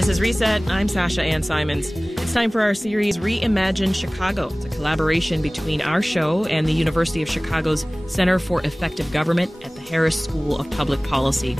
This is Reset. I'm Sasha Ann Simons. It's time for our series Reimagine Chicago. It's a collaboration between our show and the University of Chicago's Center for Effective Government at the Harris School of Public Policy.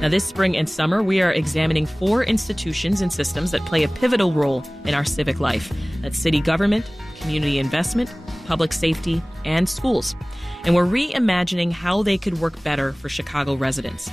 Now, this spring and summer, we are examining four institutions and systems that play a pivotal role in our civic life. That's city government, community investment, public safety, and schools. And we're reimagining how they could work better for Chicago residents.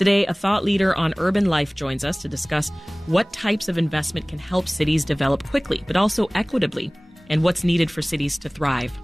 Today, a thought leader on urban life joins us to discuss what types of investment can help cities develop quickly, but also equitably, and what's needed for cities to thrive.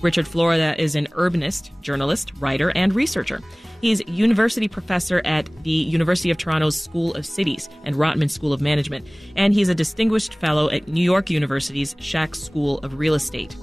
Richard Florida is an urbanist, journalist, writer, and researcher. He's university professor at the University of Toronto's School of Cities and Rotman School of Management, and he's a distinguished fellow at New York University's Schack School of Real Estate.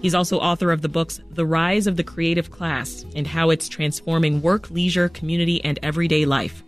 He's also author of the books The Rise of the Creative Class and How It's Transforming Work, Leisure, Community, and Everyday Life,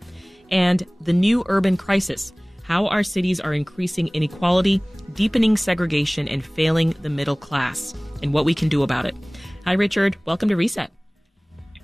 and The New Urban Crisis How Our Cities Are Increasing Inequality, Deepening Segregation, and Failing the Middle Class, and What We Can Do About It. Hi, Richard. Welcome to Reset.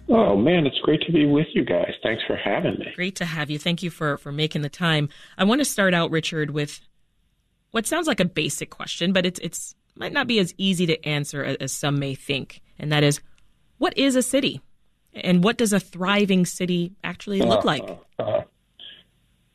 Oh man, it's great to be with you guys. Thanks for having me. Great to have you. Thank you for for making the time. I want to start out, Richard, with what sounds like a basic question, but it's it's might not be as easy to answer as, as some may think, and that is, what is a city, and what does a thriving city actually look uh, like? Uh,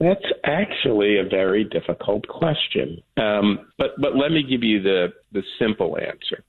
that's actually a very difficult question, um, but but let me give you the the simple answer.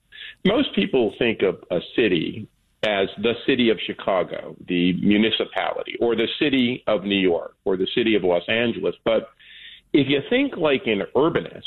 Most people think of a city as the city of Chicago, the municipality, or the city of New York, or the city of Los Angeles. But if you think like an urbanist,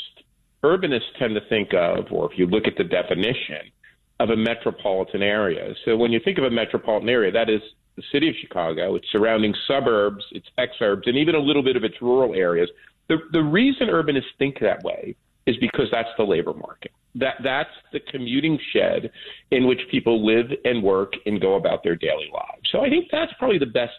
urbanists tend to think of, or if you look at the definition, of a metropolitan area. So when you think of a metropolitan area, that is the city of Chicago, its surrounding suburbs, its exurbs, and even a little bit of its rural areas. The, the reason urbanists think that way is because that's the labor market. That that's the commuting shed in which people live and work and go about their daily lives. So I think that's probably the best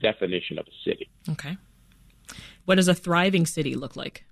definition of a city. Okay. What does a thriving city look like?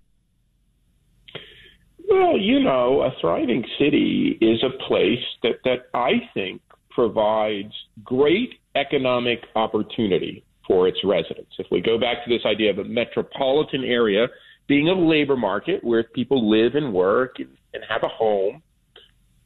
Well, you know, a thriving city is a place that, that I think provides great economic opportunity for its residents. If we go back to this idea of a metropolitan area being a labor market where people live and work and, and have a home,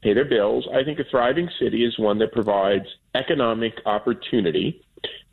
pay their bills, I think a thriving city is one that provides economic opportunity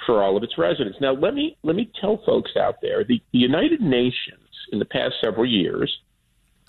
for all of its residents. Now, let me let me tell folks out there the, the United Nations in the past several years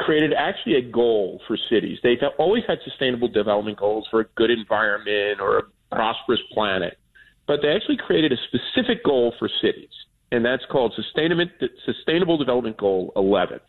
created actually a goal for cities. They've always had sustainable development goals for a good environment or a prosperous planet, but they actually created a specific goal for cities, and that's called Sustainable Development Goal 11.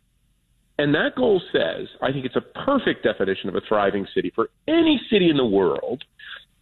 And that goal says, I think it's a perfect definition of a thriving city for any city in the world.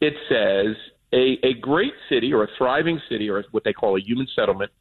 It says a, a great city or a thriving city or what they call a human settlement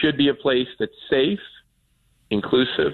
should be a place that's safe, inclusive,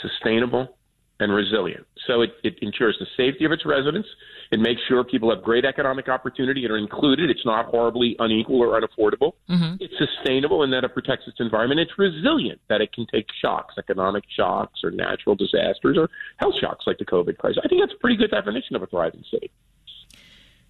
sustainable, and resilient. So it, it ensures the safety of its residents. It makes sure people have great economic opportunity and are included. It's not horribly unequal or unaffordable. Mm-hmm. It's sustainable in that it protects its environment. It's resilient that it can take shocks, economic shocks or natural disasters or health shocks like the COVID crisis. I think that's a pretty good definition of a thriving city.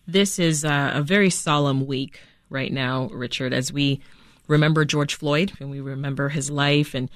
This is a, a very solemn week right now, Richard, as we remember George Floyd and we remember his life and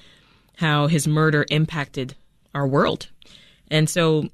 how his murder impacted our world. And so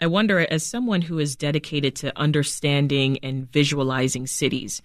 I wonder, as someone who is dedicated to understanding and visualizing cities,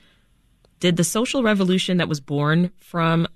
did the social revolution that was born from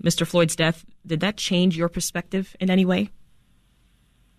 Mr. Floyd's death, did that change your perspective in any way?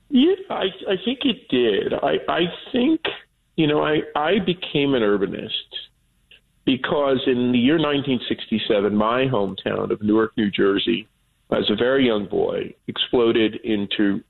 Yeah, I, I think it did. I, I think, you know, I, I became an urbanist because in the year 1967, my hometown of Newark, New Jersey, as a very young boy, exploded into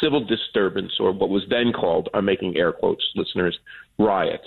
civil disturbance, or what was then called, I'm making air quotes, listeners, riots.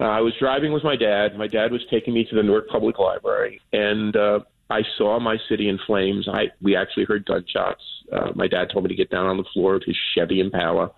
Uh, I was driving with my dad. My dad was taking me to the Newark Public Library, and uh, I saw my city in flames. I we actually heard gunshots. Uh, my dad told me to get down on the floor of his Chevy Impala.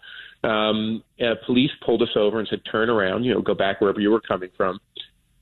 Um, uh, police pulled us over and said, "Turn around, you know, go back wherever you were coming from."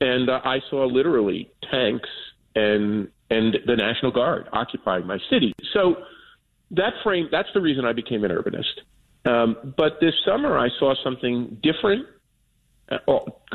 And uh, I saw literally tanks and and the National Guard occupying my city. So that frame, that's the reason I became an urbanist. Um, but this summer, I saw something different, uh,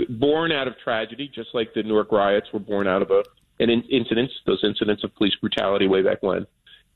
born out of tragedy, just like the Newark riots were born out of a, an in- incidents, those incidents of police brutality way back when.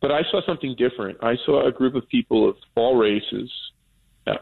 But I saw something different. I saw a group of people of all races,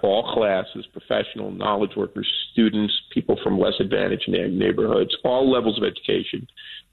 all classes, professional, knowledge workers, students, people from less advantaged neighborhoods, all levels of education,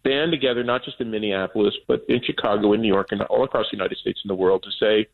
band together, not just in Minneapolis, but in Chicago, in New York, and all across the United States and the world to say,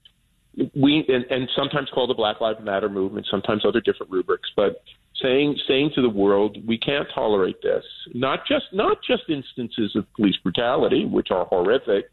we and, and sometimes called the Black Lives Matter movement, sometimes other different rubrics, but saying saying to the world, we can't tolerate this. Not just not just instances of police brutality, which are horrific,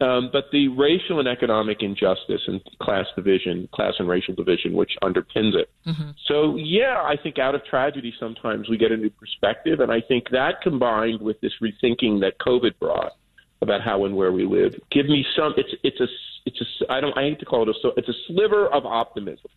um, but the racial and economic injustice and class division, class and racial division, which underpins it. Mm-hmm. So, yeah, I think out of tragedy, sometimes we get a new perspective. And I think that combined with this rethinking that COVID brought about how and where we live, give me some, it's, it's a, it's a, I don't, I hate to call it a, so it's a sliver of optimism.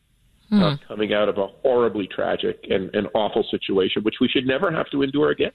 Mm. Uh, coming out of a horribly tragic and, and awful situation, which we should never have to endure again.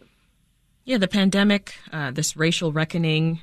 Yeah, the pandemic, uh, this racial reckoning,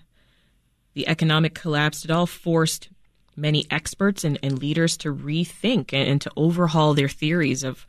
the economic collapse, it all forced many experts and, and leaders to rethink and, and, to overhaul their theories of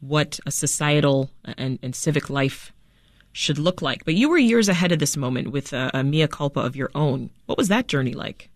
what a societal and, and, civic life should look like. But you were years ahead of this moment with a, a mea culpa of your own. What was that journey like?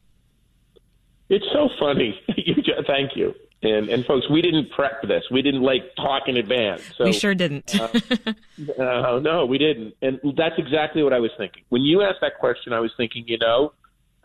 It's so funny. Thank you. And and folks, we didn't prep this. We didn't like talk in advance. So, we sure didn't. uh, uh, no, we didn't. And that's exactly what I was thinking. When you asked that question, I was thinking, you know,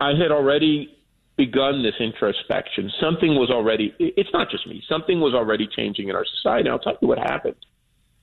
I had already begun this introspection. Something was already. It's not just me. Something was already changing in our society. I'll tell you what happened.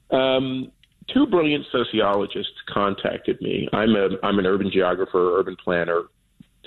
Um, two brilliant sociologists contacted me. I'm a I'm an urban geographer, urban planner.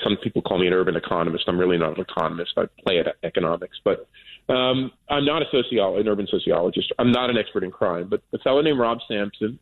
Some people call me an urban economist. I'm really not an economist. I play at economics, but um, I'm not a sociologist, an urban sociologist. I'm not an expert in crime, but a fellow named Rob Sampson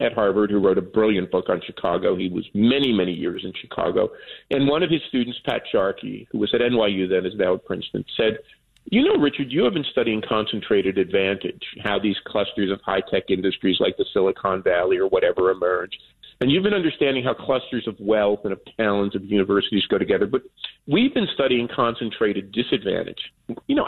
at Harvard who wrote a brilliant book on Chicago. He was many, many years in Chicago. And one of his students, Pat Sharkey, who was at NYU then, is now at Princeton, said, You know, Richard, you have been studying concentrated advantage, how these clusters of high tech industries like the Silicon Valley or whatever emerge. And you've been understanding how clusters of wealth and of talents of universities go together. But we've been studying concentrated disadvantage, you know,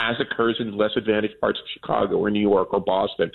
as occurs in less advantaged parts of Chicago or New York or Boston.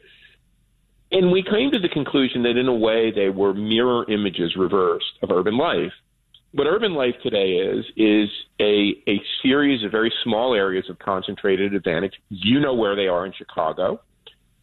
And we came to the conclusion that in a way they were mirror images reversed of urban life. What urban life today is, is a, a series of very small areas of concentrated advantage. You know where they are in Chicago,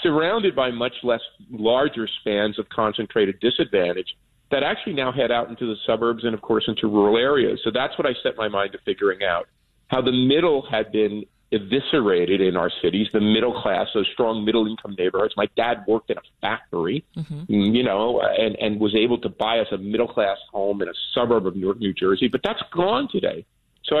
surrounded by much less larger spans of concentrated disadvantage that actually now head out into the suburbs and, of course, into rural areas. So that's what I set my mind to figuring out how the middle had been eviscerated in our cities, the middle class, those strong middle income neighborhoods. My dad worked in a factory, mm-hmm. you know, and, and was able to buy us a middle class home in a suburb of Newark, New Jersey, but that's gone today. So I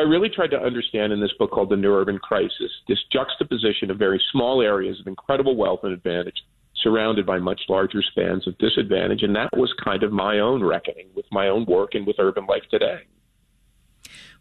really tried to understand in this book called The New Urban Crisis this juxtaposition of very small areas of incredible wealth and advantage surrounded by much larger spans of disadvantage. And that was kind of my own reckoning with my own work and with urban life today.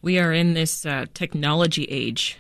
We are in this uh, technology age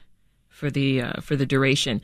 for the uh, for the duration.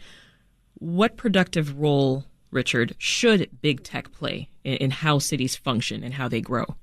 What productive role, Richard, should big tech play in, in how cities function and how they grow?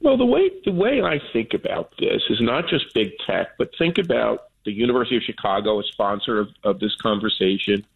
Well, the way the way I think about this is not just big tech, but think about the University of Chicago, a sponsor of, of this conversation,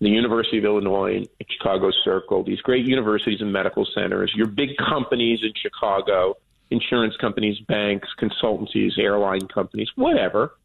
the University of Illinois Chicago Circle, these great universities and medical centers, your big companies in Chicago, insurance companies, banks, consultancies, airline companies, whatever,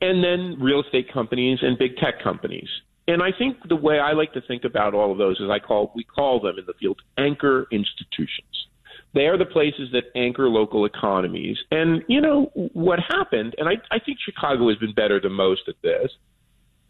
and then real estate companies and big tech companies. And I think the way I like to think about all of those is I call we call them in the field anchor institutions. They are the places that anchor local economies. And you know what happened, and I, I think Chicago has been better than most at this,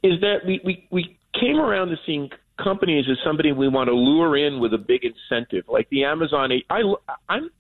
is that we, we, we came around to seeing companies as somebody we want to lure in with a big incentive, like the Amazon. I, I'm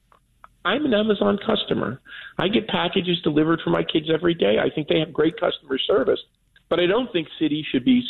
I'm an Amazon customer. I get packages delivered for my kids every day. I think they have great customer service, but I don't think cities should be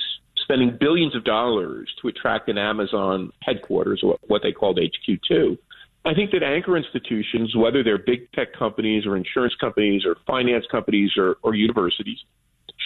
spending billions of dollars to attract an Amazon headquarters, or what they called HQ2. I think that anchor institutions, whether they're big tech companies or insurance companies or finance companies or, or universities,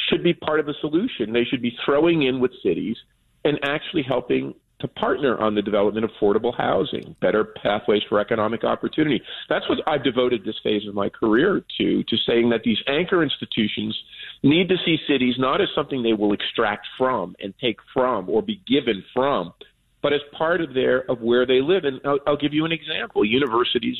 should be part of the solution. They should be throwing in with cities and actually helping to partner on the development of affordable housing, better pathways for economic opportunity. That's what I've devoted this phase of my career to, to saying that these anchor institutions need to see cities not as something they will extract from and take from or be given from, but as part of their of where they live. And I'll, I'll give you an example: universities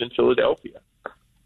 in Philadelphia,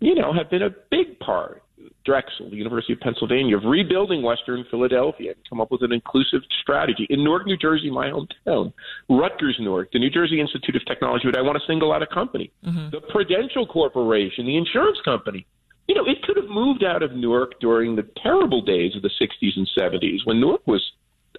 you know, have been a big part Drexel, the University of Pennsylvania, of rebuilding Western Philadelphia and come up with an inclusive strategy. In Newark, New Jersey, my hometown, Rutgers Newark, the New Jersey Institute of Technology, but I want to single out a company, mm-hmm. the Prudential Corporation, the insurance company. You know, it could have moved out of Newark during the terrible days of the 60s and 70s when Newark was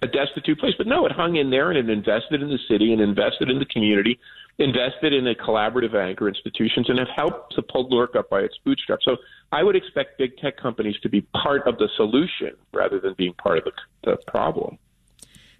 a destitute place. But no, it hung in there and it invested in the city and invested in the community, invested in a collaborative anchor institutions, and have helped to pull Newark up by its bootstraps. So I would expect big tech companies to be part of the solution rather than being part of the, the problem.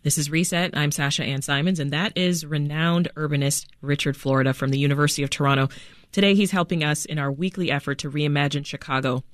This is Reset. I'm Sasha Ann Simons, and that is renowned urbanist Richard Florida from the University of Toronto. Today, he's helping us in our weekly effort to reimagine Chicago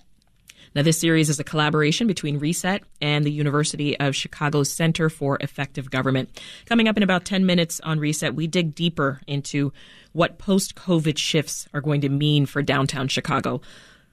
now, this series is a collaboration between Reset and the University of Chicago's Center for Effective Government. Coming up in about 10 minutes on Reset, we dig deeper into what post COVID shifts are going to mean for downtown Chicago.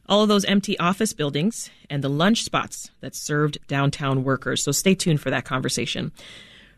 All of those empty office buildings and the lunch spots that served downtown workers. So stay tuned for that conversation.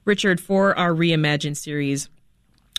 Richard, for our Reimagine series,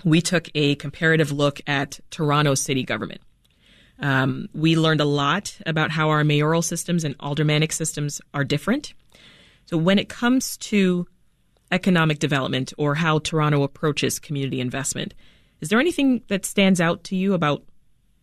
we took a comparative look at Toronto city government. Um, we learned a lot about how our mayoral systems and aldermanic systems are different. So when it comes to economic development or how Toronto approaches community investment, is there anything that stands out to you about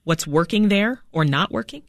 what's working there or not working?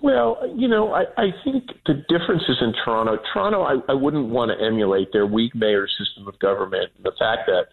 Well, you know, I, I think the differences in Toronto, Toronto, I, I wouldn't want to emulate their weak mayor system of government. The fact that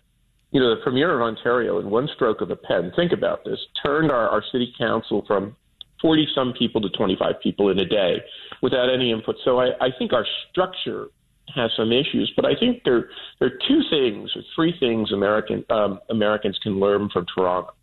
you know, the Premier of Ontario, in one stroke of a pen, think about this, turned our, our city council from 40 some people to 25 people in a day without any input. So I, I think our structure has some issues, but I think there, there are two things or three things American, um, Americans can learn from Toronto.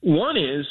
One is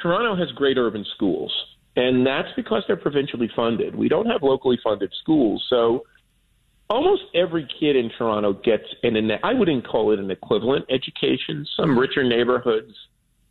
Toronto has great urban schools, and that's because they're provincially funded. We don't have locally funded schools. So almost every kid in Toronto gets an, I wouldn't call it an equivalent education. Some richer neighborhoods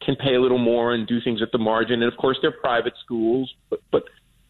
can pay a little more and do things at the margin. And of course, they're private schools, but, but,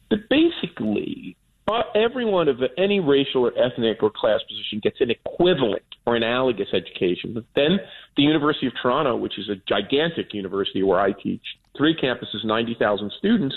but basically, uh, everyone of any racial or ethnic or class position gets an equivalent or analogous education. But then the University of Toronto, which is a gigantic university where I teach, three campuses, 90,000 students,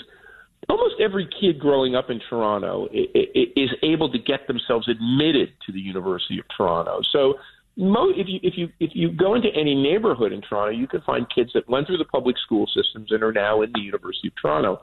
almost every kid growing up in Toronto is able to get themselves admitted to the University of Toronto. So if you if you if you go into any neighborhood in Toronto, you can find kids that went through the public school systems and are now in the University of Toronto.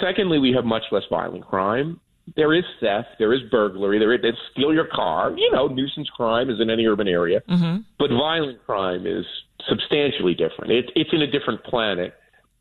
Secondly, we have much less violent crime. There is theft, there is burglary, there is steal your car. You know, nuisance crime is in any urban area, mm-hmm. but violent crime is substantially different. It, it's in a different planet.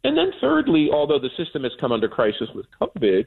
And then thirdly, although the system has come under crisis with COVID,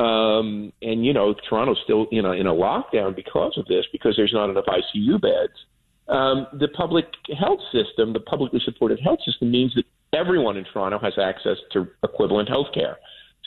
um, and you know Toronto's still you know in a lockdown because of this because there's not enough ICU beds. Um, the public health system, the publicly supported health system, means that everyone in Toronto has access to equivalent health care.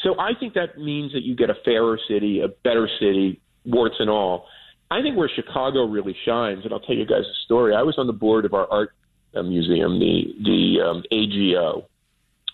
So I think that means that you get a fairer city, a better city, warts and all. I think where Chicago really shines, and I'll tell you guys a story. I was on the board of our art uh, museum, the the um, AGO,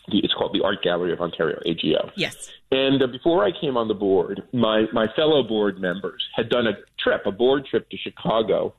the, it's called the Art Gallery of Ontario, AGO. Yes. And uh, before I came on the board, my, my fellow board members had done a trip, a board trip to Chicago,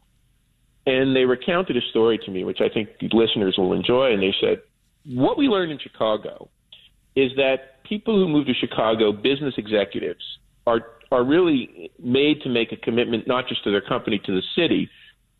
and they recounted a story to me, which I think the listeners will enjoy. And they said, what we learned in Chicago is that people who move to Chicago, business executives, are are really made to make a commitment not just to their company, to the city.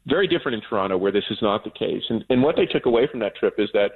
Very different in Toronto, where this is not the case. And, and what they took away from that trip is that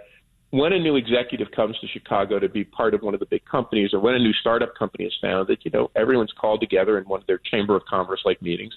when a new executive comes to Chicago to be part of one of the big companies, or when a new startup company is founded, you know, everyone's called together in one of their chamber of commerce like meetings.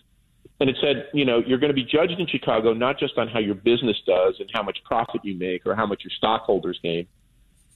And it said, you know, you're going to be judged in Chicago not just on how your business does and how much profit you make or how much your stockholders gain,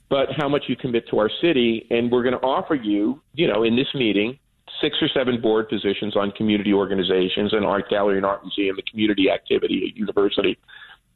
but how much you commit to our city. And we're going to offer you, you know, in this meeting, six or seven board positions on community organizations and art gallery and art museum, the community activity at university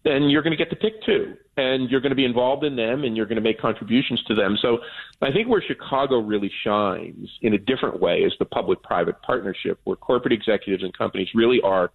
then you're going to get to pick two and you're going to be involved in them and you're going to make contributions to them. So I think where Chicago really shines in a different way is the public private partnership where corporate executives and companies really are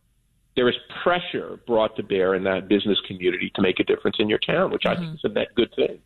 there is pressure brought to bear in that business community to make a difference in your town, which mm-hmm. I think is a net good thing.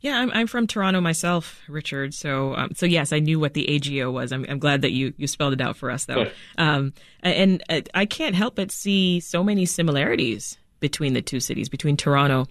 Yeah, I'm, I'm from Toronto myself, Richard. So, um, so yes, I knew what the AGO was. I'm, I'm glad that you, you spelled it out for us, though. Um, and uh, I can't help but see so many similarities between the two cities, between Toronto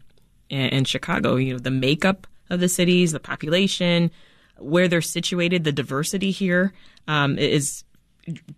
and, and Chicago. You know, the makeup of the cities, the population, where they're situated, the diversity here um, is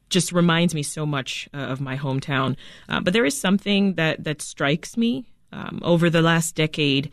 just reminds me so much uh, of my hometown. Uh, but there is something that that strikes me um, over the last decade.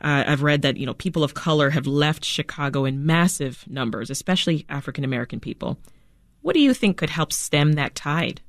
Uh, I've read that you know people of color have left Chicago in massive numbers, especially African American people. What do you think could help stem that tide?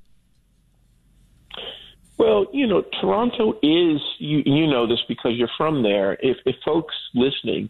Well, you know, Toronto is you you know this because you're from there. If if folks listening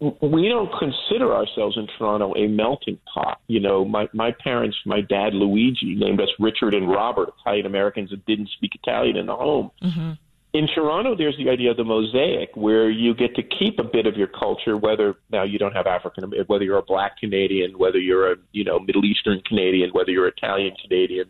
we don't consider ourselves in Toronto a melting pot. You know, my my parents, my dad Luigi named us Richard and Robert, Italian Americans that didn't speak Italian in the home. Mm-hmm. In Toronto, there's the idea of the mosaic, where you get to keep a bit of your culture, whether now you don't have African, whether you're a Black Canadian, whether you're a you know Middle Eastern Canadian, whether you're Italian Canadian,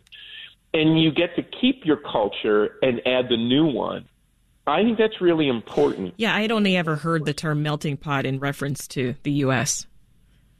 and you get to keep your culture and add the new one. I think that's really important. Yeah, I had only ever heard the term melting pot in reference to the U.S.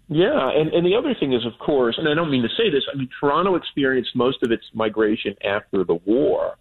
Yeah, and, and the other thing is, of course, and I don't mean to say this, I mean, Toronto experienced most of its migration after the war,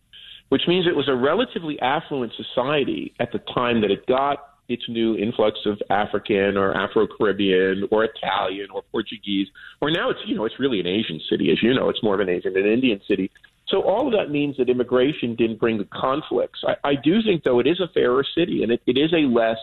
which means it was a relatively affluent society at the time that it got its new influx of African or Afro Caribbean or Italian or Portuguese, or now it's you know it's really an Asian city, as you know, it's more of an Asian and Indian city. So all of that means that immigration didn't bring the conflicts. I, I do think, though, it is a fairer city, and it, it is a less.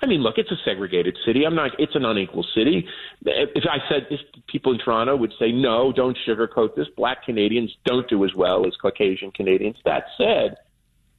I mean, look, it's a segregated city. I'm not. It's an unequal city. If I said this, people in Toronto would say, "No, don't sugarcoat this." Black Canadians don't do as well as Caucasian Canadians. That said,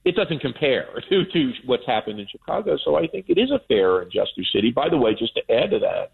it doesn't compare to, to what's happened in Chicago. So I think it is a fairer and juster city. By the way, just to add to that,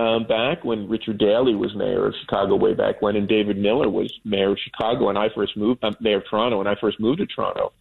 um, back when Richard Daley was mayor of Chicago way back when, and David Miller was mayor of Chicago, and I first moved, uh, mayor of Toronto, and I first moved to Toronto.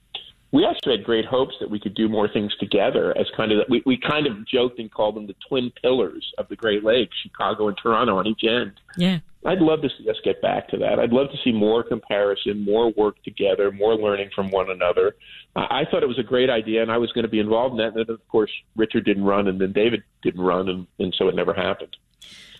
We actually had great hopes that we could do more things together as kind of we, we kind of joked and called them the twin pillars of the Great Lakes, Chicago and Toronto on each end. Yeah. I'd love to see us get back to that. I'd love to see more comparison, more work together, more learning from one another. I, I thought it was a great idea, and I was going to be involved in that. And then, of course, Richard didn't run, and then David didn't run, and, and so it never happened.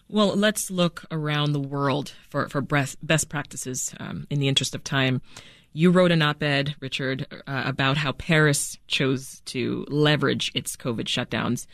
Well, let's look around the world for, for best practices um, in the interest of time. You wrote an op ed, Richard, uh, about how Paris chose to leverage its COVID shutdowns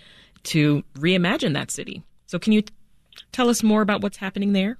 to reimagine that city. So, can you t- tell us more about what's happening there?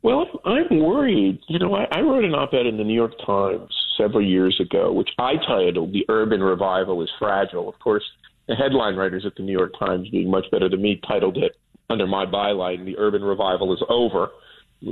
Well, I'm worried. You know, I, I wrote an op ed in the New York Times several years ago, which I titled The Urban Revival is Fragile. Of course, the headline writers at the New York Times, being much better than me, titled it under my byline, the urban revival is over.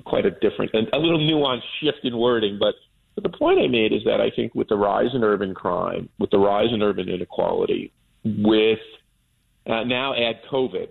Quite a different and a little nuanced shift in wording, but but the point I made is that I think with the rise in urban crime, with the rise in urban inequality, with uh, now add COVID,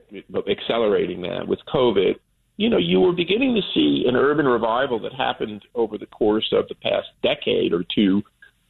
accelerating that with COVID, you know, you were beginning to see an urban revival that happened over the course of the past decade or two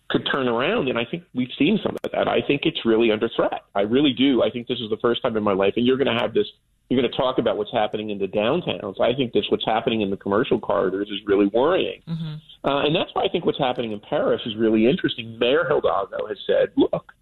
could turn around. And I think we've seen some of that. I think it's really under threat. I really do. I think this is the first time in my life, and you're going to have this you're going to talk about what's happening in the downtowns. I think that's what's happening in the commercial corridors is really worrying. Mm-hmm. Uh, and that's why I think what's happening in Paris is really interesting. Mayor Hidalgo has said, look,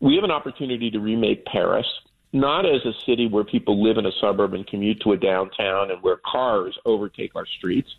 we have an opportunity to remake Paris, not as a city where people live in a suburb and commute to a downtown and where cars overtake our streets,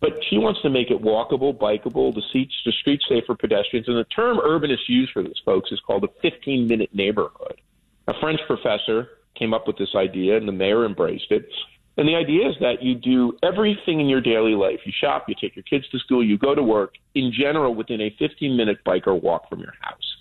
but she wants to make it walkable, bikeable, the, seats, the streets safe for pedestrians. And the term urbanist used for this, folks, is called a 15 minute neighborhood. A French professor came up with this idea, and the mayor embraced it. And the idea is that you do everything in your daily life. You shop, you take your kids to school, you go to work, in general, within a 15 minute bike or walk from your house.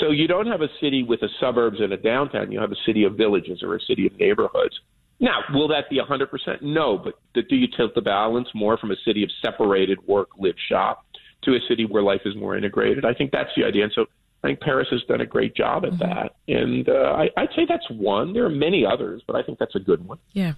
So you don't have a city with a suburbs and a downtown. You have a city of villages or a city of neighborhoods. Now, will that be 100%? No, but do you tilt the balance more from a city of separated work, live, shop to a city where life is more integrated? I think that's the idea. And so I think Paris has done a great job at mm-hmm. that. And uh, I, I'd say that's one. There are many others, but I think that's a good one. Yeah.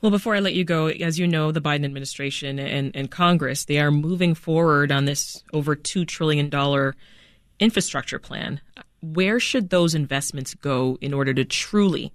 Well, before I let you go, as you know, the Biden administration and, and Congress, they are moving forward on this over $2 trillion infrastructure plan. Where should those investments go in order to truly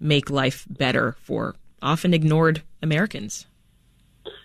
make life better for often ignored Americans?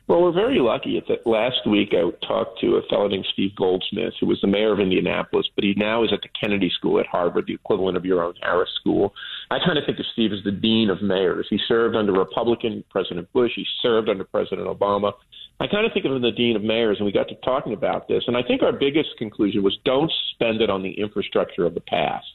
Well, we're very lucky. That uh, last week I talked to a fellow named Steve Goldsmith, who was the mayor of Indianapolis, but he now is at the Kennedy School at Harvard, the equivalent of your own Harris School. I kind of think of Steve as the dean of mayors. He served under Republican President Bush. He served under President Obama. I kind of think of him as the dean of mayors, and we got to talking about this. And I think our biggest conclusion was don't spend it on the infrastructure of the past.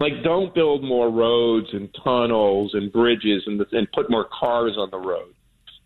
Like, don't build more roads and tunnels and bridges and, and put more cars on the road.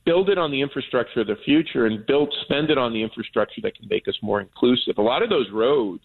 Build it on the infrastructure of the future and build, spend it on the infrastructure that can make us more inclusive. A lot of those roads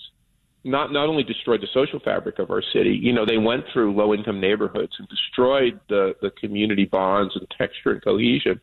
not not only destroyed the social fabric of our city, you know, they went through low income neighborhoods and destroyed the the community bonds and texture and cohesion.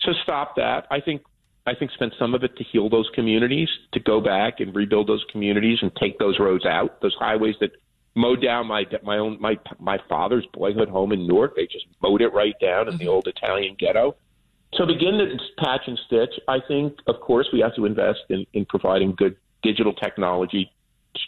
So stop that. I think I think spend some of it to heal those communities, to go back and rebuild those communities and take those roads out, those highways that mowed down my my own my my father's boyhood home in Newark. They just mowed it right down in the old Italian ghetto. So begin to patch and stitch. I think, of course, we have to invest in, in providing good digital technology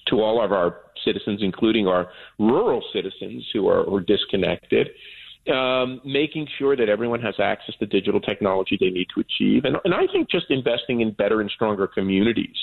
to all of our citizens, including our rural citizens who are, are disconnected. Um, making sure that everyone has access to digital technology they need to achieve. And, and I think just investing in better and stronger communities,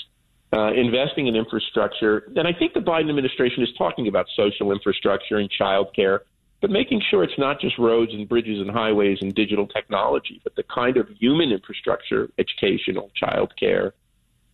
uh, investing in infrastructure. And I think the Biden administration is talking about social infrastructure and childcare, but making sure it's not just roads and bridges and highways and digital technology, but the kind of human infrastructure, educational, childcare,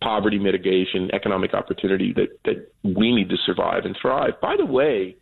poverty mitigation, economic opportunity that, that we need to survive and thrive. By the way,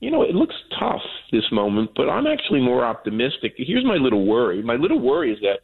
you know, it looks tough this moment, but I'm actually more optimistic. Here's my little worry. My little worry is that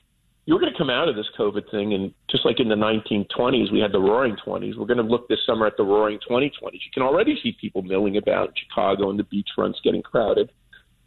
you're going to come out of this COVID thing, and just like in the 1920s, we had the Roaring Twenties. We're going to look this summer at the Roaring 2020s. You can already see people milling about in Chicago and the beachfronts getting crowded.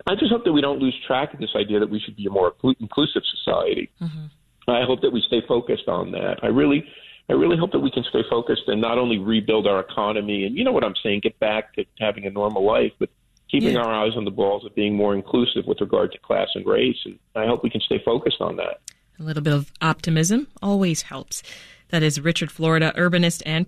I just hope that we don't lose track of this idea that we should be a more inclusive society. Mm-hmm. I hope that we stay focused on that. I really, I really hope that we can stay focused and not only rebuild our economy and you know what I'm saying, get back to having a normal life, but keeping yeah. our eyes on the balls of being more inclusive with regard to class and race. And I hope we can stay focused on that. A little bit of optimism always helps. That is Richard Florida, urbanist and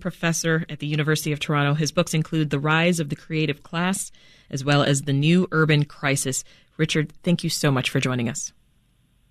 professor at the University of Toronto. His books include The Rise of the Creative Class, as well as The New Urban Crisis. Richard, thank you so much for joining us.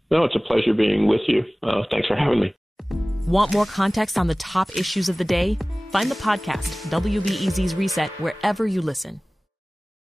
No, it's a pleasure being with you. Uh, thanks for having me. Want more context on the top issues of the day? Find the podcast, WBEZ's Reset, wherever you listen.